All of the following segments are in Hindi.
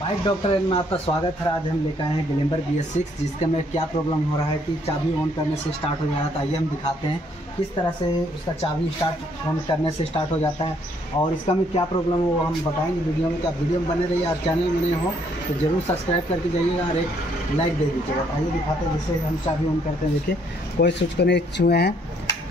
बाइक डॉक्टर एन में आपका स्वागत है। आज हम लेकर आए हैं ग्लेम्बर बी एस सिक्स जिसके में क्या प्रॉब्लम हो रहा है कि चाबी ऑन करने से स्टार्ट हो जा रहा था। आइए हम दिखाते हैं किस तरह से उसका चाबी स्टार्ट ऑन करने से स्टार्ट हो जाता है और इसका में क्या प्रॉब्लम हो, वो हम बताएँगे। वीडियो में क्या वीडियो में बने रहिए, और चैनल में नहीं हो तो ज़रूर सब्सक्राइब करके जाइएगा और एक लाइक दे दीजिएगा। आइए दिखाते हैं, जैसे हम चाबी ऑन करते हैं। देखिए, कोई स्विच को नहीं छुए हैं,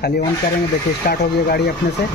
खाली ऑन करेंगे। देखिए स्टार्ट हो गई गाड़ी अपने से।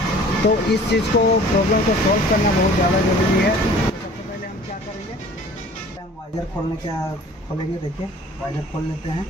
तो इस चीज़ को प्रॉब्लम को सॉल्व करना बहुत ज़्यादा ज़रूरी है। वाइजर खोलने क्या खोलेंगे? देखिए वाइजर खोल लेते हैं।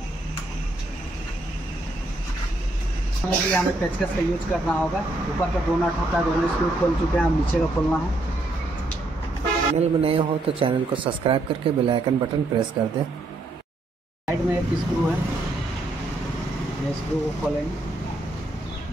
लिए हमें पेचकस का यूज़ करना होगा। ऊपर का दो नट होता है दोनों स्क्रू खोल चुके हैं हम नीचे का खोलना है। चैनल में नए हो तो चैनल को सब्सक्राइब करके बेल आइकन बटन प्रेस कर दें। साइड में एक स्क्रू है। ये स्क्रू को खोलेंगे।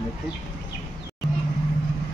देखिए।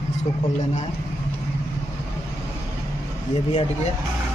इसको खोल लेना है। ये भी हट गया।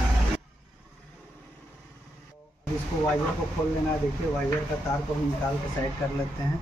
इसको वाइजर को खोल लेना है, देखिए वाइजर का तार को हम निकाल के साइड कर लेते हैं।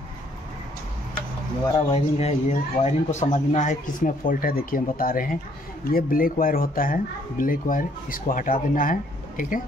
वाला वायरिंग है, ये वायरिंग को समझना है किसमें फॉल्ट है, देखिए हम बता रहे हैं। ये ब्लैक वायर होता है ब्लैक वायर इसको हटा देना है, ठीक है?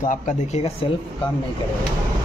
तो आपका देखिएगा सेल्फ काम नहीं करेगा।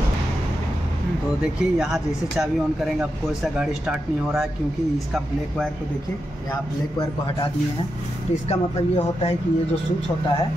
तो देखिए, यहाँ जैसे चाबी ऑन करेंगे अब कोई सा गाड़ी स्टार्ट नहीं हो रहा है, क्योंकि इसका ब्लैक वायर को देखिए, यहाँ ब्लैक वायर को हटा दिए हैं। तो इसका मतलब ये होता है कि ये जो स्विच होता है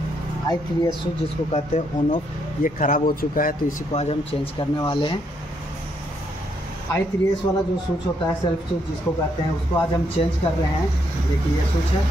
आई थ्री एस स्विच जिसको कहते हैं ऑन ऑफ़ ये ख़राब हो चुका है तो इसी को आज हम चेंज करने वाले हैं। आई थ्री एस वाला जो स्विच होता है सेल्फ स्विच जिसको कहते हैं, उसको आज हम चेंज कर रहे हैं। देखिए, ये स्विच है।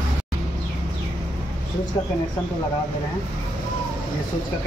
स्विच का कनेक्शन तो लगा दे रहे हैं। ये स्विच का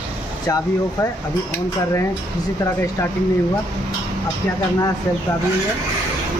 चाबी ऑफ़ है, अभी ऑन कर रहे हैं। किसी तरह का स्टार्टिंग नहीं हुआ। अब क्या करना है सेल्फ चाबी है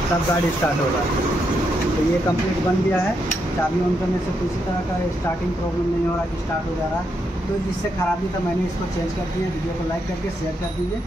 तब गाड़ी स्टार्ट होगा। तो ये कंप्लीट बन गया है। चाबी ऑन करने से किसी तरह का स्टार्टिंग प्रॉब्लम नहीं हो रहा, कि स्टार्ट हो जा रहा। है तो इससे ख़राबी था, मैंने इसको चेंज कर दिया। वीडियो को लाइक करके शेयर कर दीजिए।